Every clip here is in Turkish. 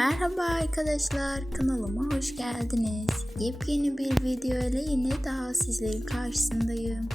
Merhaba arkadaşlar, kanalıma hoş geldiniz. Yepyeni bir video ile yine daha sizlerin karşısındayım.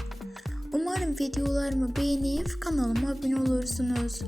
Umarım videolarımı beğenip kanalıma abone olursunuz.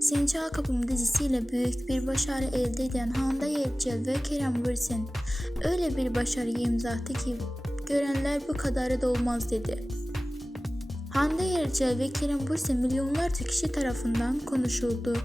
Sen Çal Kapım dizisiyle büyük bir başarı elde eden Hande Yerçel ve Kerem Bürsin öyle bir başarıyı imza attı ki görenler bu kadarı da olmaz dedi. Hande Yerçel ve Kerem Bürsin milyonlarca kişi tarafından konuşuldu.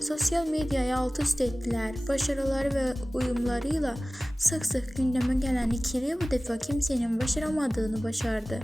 Sosyal medyaya alt üst ettiler. Başarıları ve uyumlarıyla sık sık gündeme gelen ikili bu defa kimsenin başaramadığını başardı.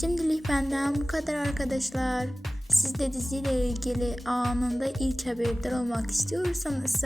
Şimdilik benden bu kadar arkadaşlar. Siz de diziyle ilgili anında ilk haberdar olmak istiyorsanız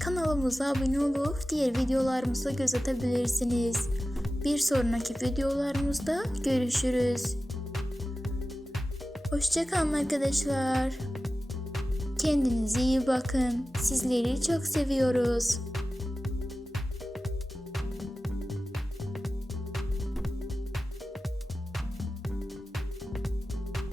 kanalımıza abone olup diğer videolarımıza göz atabilirsiniz. Bir sonraki videolarımızda görüşürüz. Hoşçakalın arkadaşlar. Kendinize iyi bakın. Sizleri çok seviyoruz.